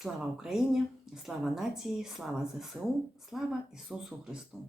Слава Україні, слава нації, слава ЗСУ, слава Ісусу Христу.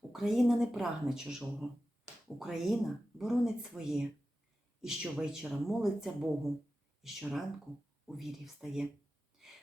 Україна не прагне чужого. Україна боронить своє. І щовечора молиться Богу, і щоранку у вірі встає.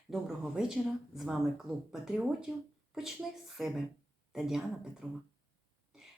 Доброго вечора! З вами клуб патріотів. Почни з себе Тетяна Петрова.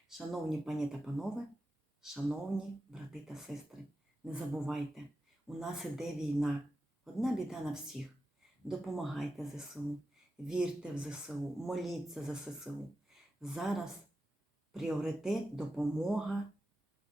Шановні пані та панове, шановні брати та сестри, не забувайте, у нас іде війна, одна біда на всіх. Допомагайте ЗСУ, вірте в ЗСУ, моліться за ЗСУ. Зараз пріоритет, допомога,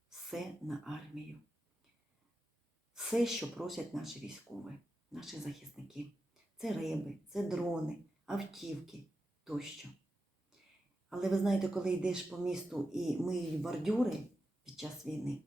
все на армію. Все, що просять наші військові, наші захисники. Це риби, це дрони, автівки тощо. Але ви знаєте, коли йдеш по місту і миють бордюри під час війни,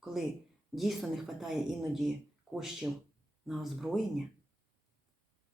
коли дійсно не вистачає іноді коштів на озброєння,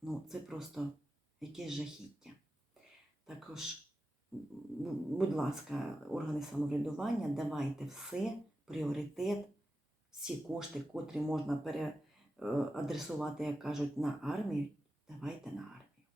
ну це просто якесь жахіття. Також, будь ласка, органи самоврядування, давайте все, пріоритет, всі кошти, котрі можна переадресувати, як кажуть, на армію, давайте на армію.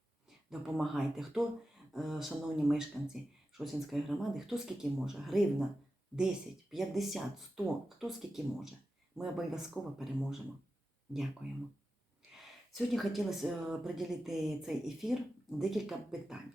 Допомагайте. Хто, е, шановні мешканці Шосінської громади, хто скільки може? Гривна, 10, 50, 100, хто скільки може. Ми обов'язково переможемо. Дякуємо. Сьогодні хотілося е, приділити цей ефір декілька питань.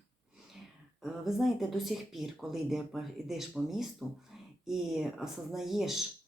Е, Ви знаєте, до сих пір, коли йдеш по місту і осознаєш,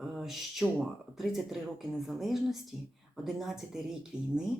е, що 33 роки незалежності, 11 рік війни,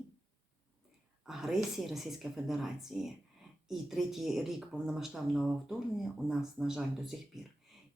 агресії Російської Федерації і третій рік повномасштабного вторгнення у нас, на жаль, до сих пір,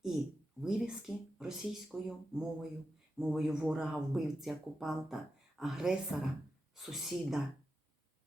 і вивіски російською мовою, мовою ворога, вбивця, окупанта, агресора, сусіда.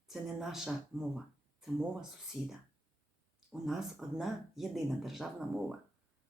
Це не наша мова, це мова сусіда. У нас одна єдина державна мова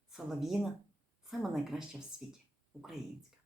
солов'їна, сама найкраща в світі, українська.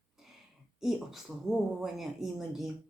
І обслуговування іноді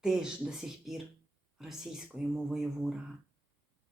теж до сих пір російською мовою ворога.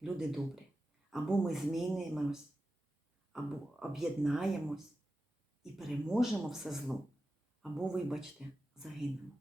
Люди добрі. Або ми змінимось, або об'єднаємось і переможемо все зло, або, вибачте, загинемо.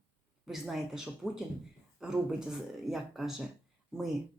Ви ж знаєте, що Путін робить, як каже, ми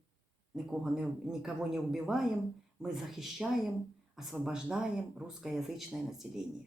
нікого не, нікого не вбиваємо, ми захищаємо, освобождаємо русскоязичне населення.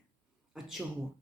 От чого?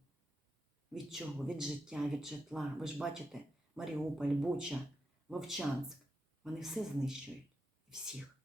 Від чого? Від життя, від житла. Ви ж бачите, Маріуполь, Буча, Вовчанськ. Вони все знищують. Всіх.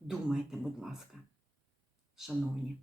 Думайте, будь ласка, шановні.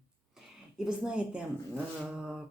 І ви знаєте, е,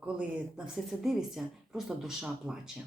коли на все це дивишся, просто душа плаче.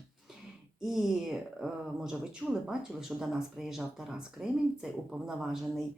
І, е, може, ви чули, бачили, що до нас приїжджав Тарас Кремінь, це уповноважений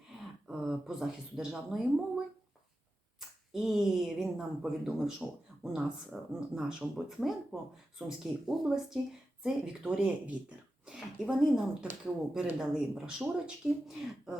е, по захисту державної мови. І він нам повідомив, що у нас наш омбудсмен по Сумській області це Вікторія Вітер. І вони нам таку передали брошурочки,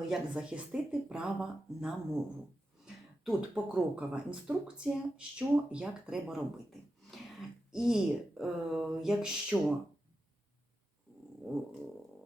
як захистити право на мову. Тут покрокова інструкція, що як треба робити. І е, якщо е,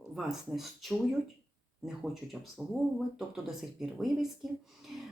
вас не чують, не хочуть обслуговувати, тобто до сих пір вивіски,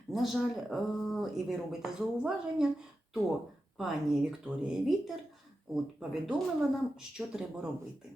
на жаль, е, і ви робите зауваження, то пані Вікторія Вітер от, повідомила нам, що треба робити.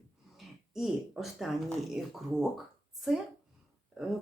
І останній крок це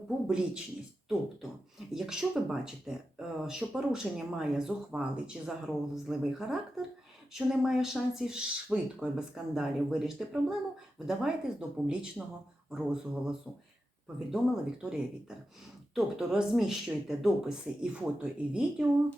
публічність. Тобто, якщо ви бачите, е, що порушення має зухвалий чи загрозливий характер, що не має шансів швидко і без скандалів вирішити проблему, вдавайтесь до публічного розголосу, повідомила Вікторія Вітер. Тобто розміщуйте дописи і фото, і відео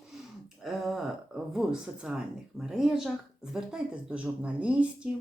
е, в соціальних мережах, звертайтесь до журналістів,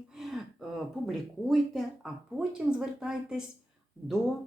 е, публікуйте, а потім звертайтесь до е,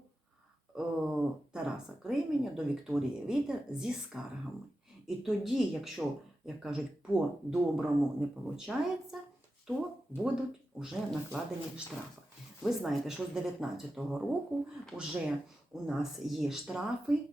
Тараса Кременя, до Вікторії Вітер зі скаргами. І тоді, якщо, як кажуть, по-доброму не виходить, то будуть вже накладені штрафи. Ви знаєте, що з 2019 року вже у нас є штрафи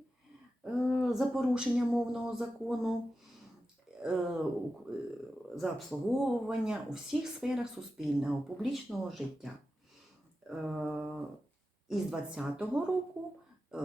е, за порушення мовного закону, е, е, за обслуговування у всіх сферах суспільного, публічного життя. Е, І з 2020 року е,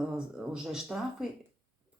вже штрафи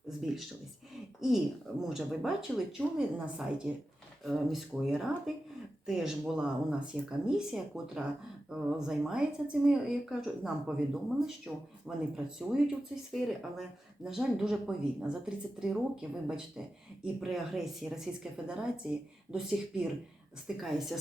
збільшились. І, може, ви бачили, чули на сайті е, міської ради теж була у нас є комісія, котра е, займається цими, як кажуть, нам повідомили, що вони працюють у цій сфері, але, на жаль, дуже повільно. За 33 роки, вибачте, і при агресії Російської Федерації до сих пір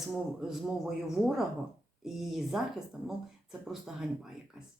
мов, з мовою ворога і її захистом, ну це просто ганьба якась.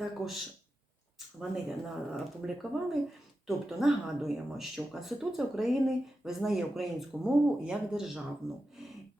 Також вони опублікували, тобто нагадуємо, що Конституція України визнає українську мову як державну,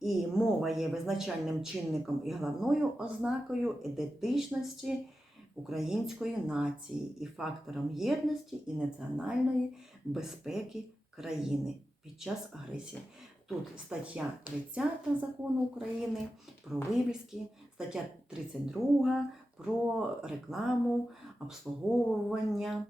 і мова є визначальним чинником і головною ознакою ідентичності української нації і фактором єдності і національної безпеки країни під час агресії. Тут стаття 30 закону України про вивіски, стаття 32 про рекламу, обслуговування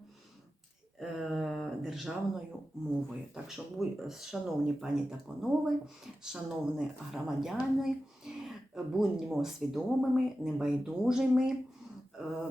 е, державною мовою. Так що, шановні пані та панове, шановні громадяни, будьмо свідомими, небайдужими, е,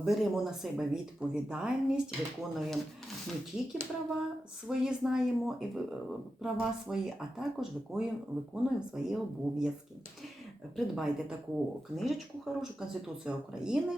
беремо на себе відповідальність, виконуємо не тільки права свої знаємо і е, права свої, а також виконуємо свої обов'язки. Придбайте таку книжечку хорошу Конституція України.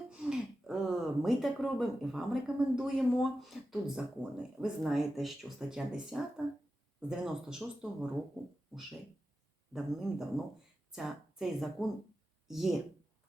Е, Ми так робимо і вам рекомендуємо. Тут закони. Ви знаєте, що стаття 10 з 96-го року уже давним-давно цей закон є,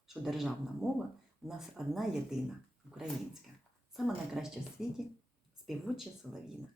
що державна мова у нас одна єдина українська. Саме найкраща в світі співуча солов'їна.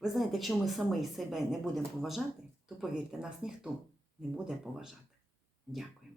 Ви знаєте, якщо ми самі себе не будемо поважати, то повірте, нас ніхто не буде поважати. Дякуємо.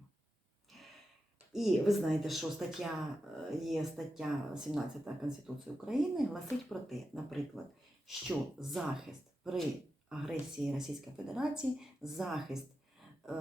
І ви знаєте, що стаття е, є стаття 17 Конституції України, гласить про те, наприклад, що захист при агресії Російської Федерації, захист е,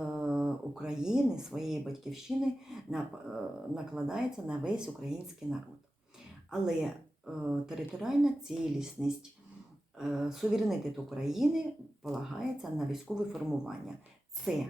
України, своєї батьківщини нап- е, накладається на весь український народ. Але е, територіальна цілісність, е, суверенітет України полагається на військове формування. Це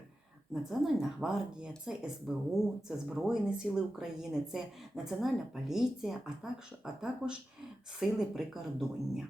Національна гвардія, це СБУ, це Збройні Сили України, це Національна поліція, а також, а також сили прикордоння.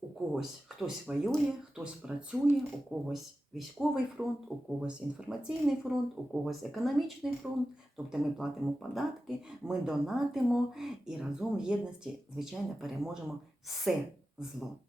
У когось хтось воює, хтось працює, у когось військовий фронт, у когось інформаційний фронт, у когось економічний фронт. Тобто ми платимо податки, ми донатимо і разом в єдності, звичайно, переможемо все зло.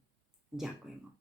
Дякуємо.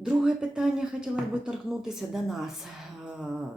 Друге питання хотіла би торкнутися до нас, е,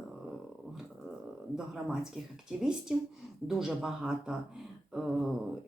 до громадських активістів. Дуже багато е,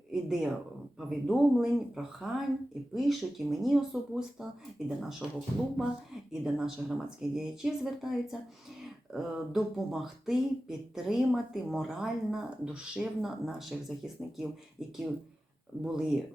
іде повідомлень, прохань і пишуть, і мені особисто, і до нашого клубу, і до наших громадських діячів звертаються е, допомогти, підтримати морально, душевно наших захисників, які були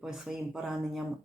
по своїм пораненням.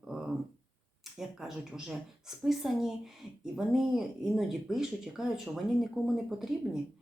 Як кажуть, вже списані, і вони іноді пишуть і кажуть, що вони нікому не потрібні,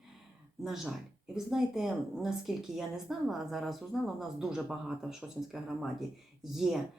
на жаль. І ви знаєте, наскільки я не знала, а зараз узнала, у нас дуже багато в Шосінській громаді є е,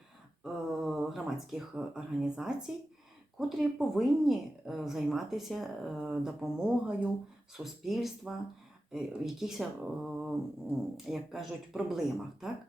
громадських організацій, котрі повинні е, займатися е, допомогою суспільства е, в якихось, е, як кажуть, проблемах. Так?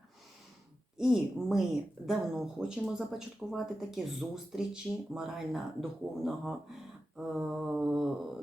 І ми давно хочемо започаткувати такі зустрічі морально-духовного, е,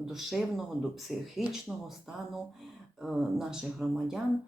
душевного, до психічного стану е, наших громадян.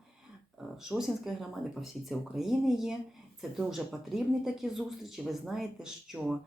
Е, В Шосінській громаді по всій цій Україні є. Це дуже потрібні такі зустрічі. Ви знаєте, що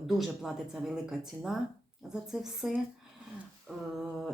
дуже платиться велика ціна за це все.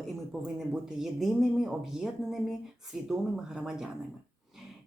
І ми повинні бути єдиними, об'єднаними, свідомими громадянами.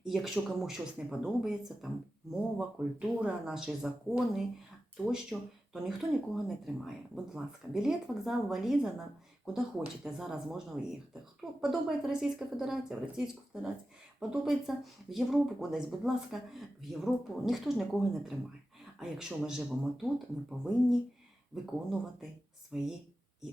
І якщо комусь щось не подобається, там мова, культура, наші закони тощо, то ніхто нікого не тримає. Будь ласка, білет, вокзал, валіза, на куди хочете, зараз можна виїхати. Хто подобається Російська Федерація, в Російську Федерацію, подобається в Європу кудись, будь ласка, в Європу. Ніхто ж нікого не тримає. А якщо ми живемо тут, ми повинні виконувати свої і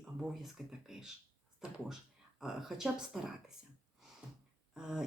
обов'язки таке ж, також, хоча б старатися.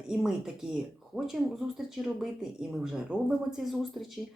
І ми такі хочемо зустрічі робити, і ми вже робимо ці зустрічі,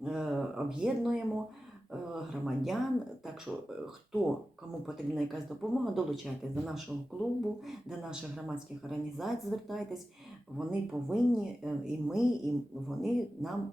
е, об'єднуємо е, громадян. Так що, е, хто кому потрібна якась допомога, долучайтесь до нашого клубу, до наших громадських організацій, звертайтесь. Вони повинні, і ми, і вони нам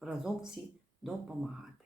разом всі допомагати.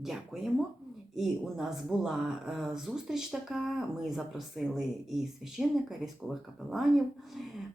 Дякуємо. І у нас була е, зустріч така. Ми запросили і священника, військових капеланів,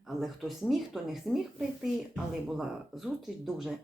але хтось міг, хто не зміг прийти. Але була зустріч дуже е,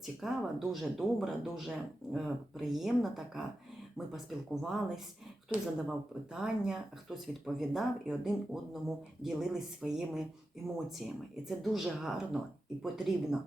цікава, дуже добра, дуже е, приємна така. Ми поспілкувались, хтось задавав питання, хтось відповідав і один одному ділились своїми емоціями. І це дуже гарно і потрібно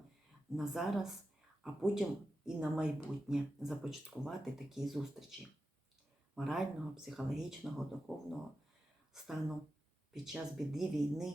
на зараз, а потім і на майбутнє започаткувати такі зустрічі морального, психологічного, духовного стану під час біди, війни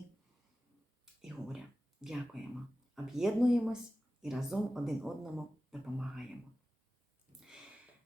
і горя. Дякуємо. Об'єднуємось і разом один одному допомагаємо.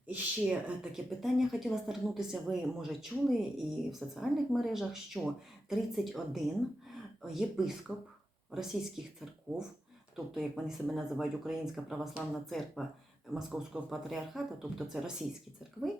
І ще е, таке питання хотіла звернутися. Ви, може, чули і в соціальних мережах, що 31 єпископ російських церков, тобто, як вони себе називають, Українська православна церква Московського патріархату, тобто це російські церкви,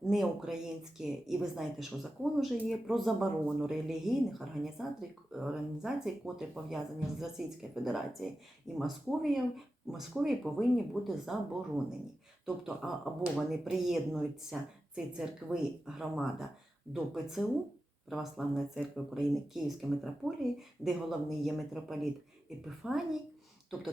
не українські, і ви знаєте, що закон уже є про заборону релігійних організацій, організацій котрі пов'язані з Російською Федерацією і Московією, Московії повинні бути заборонені. Тобто, або вони приєднуються, ці церкви, громада, до ПЦУ, Православної церкви України Київської митрополії, де головний є митрополіт Епіфаній, тобто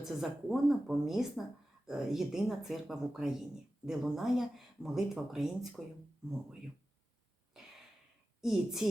це законна, помісна, е, єдина церква в Україні, де лунає молитва українською мовою. І ці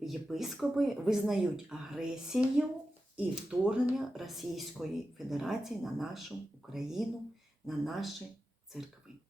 єпископи визнають агресію і вторгнення Російської Федерації на нашу Україну, на наші церкви.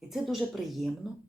І це дуже приємно,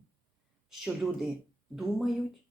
що люди думають,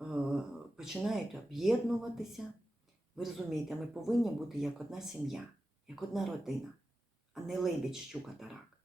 е, починають об'єднуватися. Ви розумієте, ми повинні бути як одна сім'я, як одна родина, а не лебідь, щука та рак.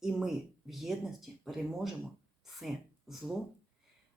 І ми в єдності переможемо все зло,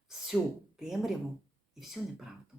всю темряву і всю неправду.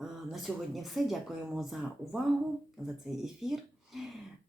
Е, На сьогодні все. Дякуємо за увагу, за цей ефір.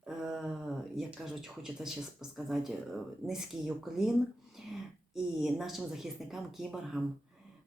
Е, Як кажуть, хочеться ще сказати е, низький уклін і нашим захисникам кіборгам,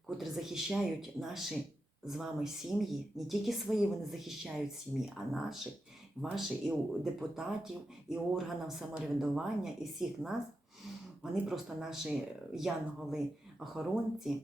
котрі захищають наші з вами сім'ї, не тільки свої вони захищають сім'ї, а наші, ваші і депутатів, і органів самоврядування, і всіх нас. Вони просто наші янголи-охоронці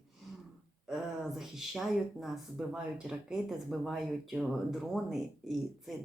е, захищають нас, збивають ракети, збивають е, дрони. І це,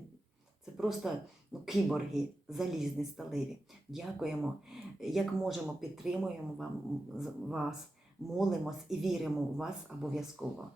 це просто ну, кіборги, залізні сталеві. Дякуємо. Як можемо, підтримуємо вам, вас, молимось і віримо в вас обов'язково.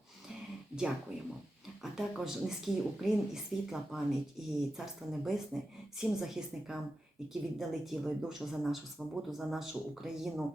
Дякуємо. А також низький уклін і світла пам'ять, і царство небесне всім захисникам, які віддали тіло і душу за нашу свободу, за нашу Україну.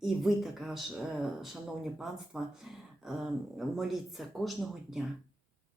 І ви також, е, шановні панства, е, моліться кожного дня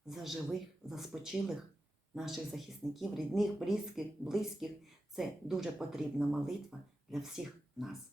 за живих, за спочилих наших захисників, рідних, близьких, близьких. Це дуже потрібна молитва для всіх нас.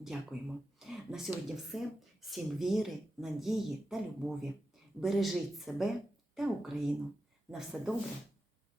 Дякуємо. На сьогодні все. Всім віри, надії та любові. Бережіть себе та Україну. На все добре.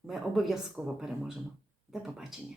Ми обов'язково переможемо. До побачення.